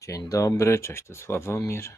Dzień dobry, cześć tu Sławomir.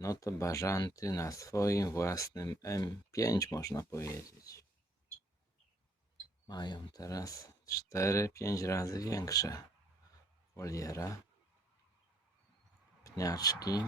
No to bażanty na swoim własnym M5 można powiedzieć. Mają teraz 4-5 razy większe foliera. Pniaczki.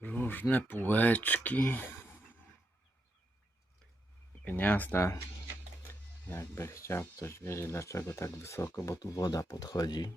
Różne półeczki. Gniazda jakby chciał ktoś wiedzieć dlaczego tak wysoko, bo tu woda podchodzi.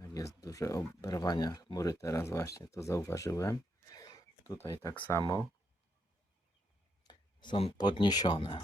Jak jest duże oberwania chmury teraz właśnie to zauważyłem. Tutaj tak samo są podniesione.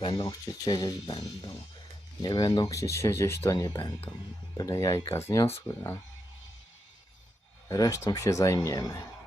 Będą chcieć siedzieć, będą. Nie będą chcieć siedzieć, to nie będą. Byle jajka zniosły, a resztą się zajmiemy.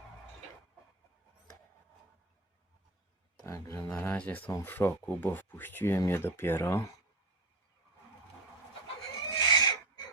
Także na razie są w szoku, bo wpuściłem je dopiero.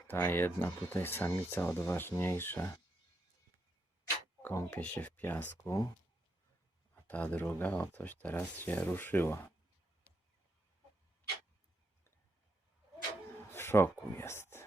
Ta jedna tutaj samica odważniejsza kąpie się w piasku, a ta druga o coś teraz się ruszyła. W szoku jest.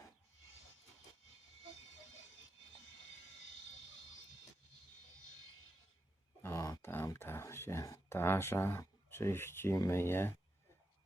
O, tamta się tarza, czyści, myje.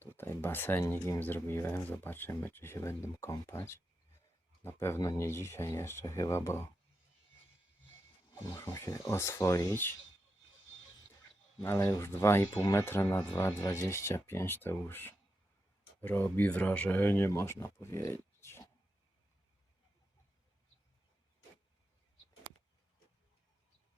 Tutaj basenik im zrobiłem. Zobaczymy, czy się będą kąpać. Na pewno nie dzisiaj jeszcze chyba, bo muszą się oswoić. No ale już 2,5 metra na 2,25 to już robi wrażenie, można powiedzieć.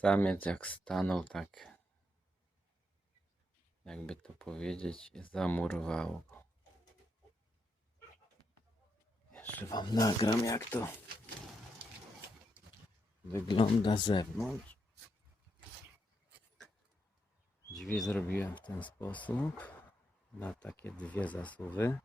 Samiec jak stanął tak, jakby to powiedzieć, zamurowało go. Jeszcze wam nagram jak to wygląda z zewnątrz. Drzwi zrobiłem w ten sposób na takie dwie zasuwy.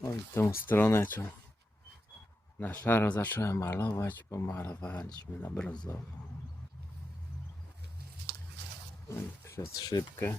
No i tą stronę tu na szaro zacząłem malować, pomalowaliśmy na brązowo. No Przez szybkę.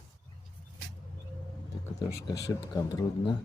Tylko troszkę szybka brudna.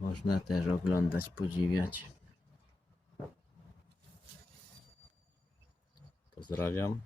Można też oglądać, podziwiać. Pozdrawiam.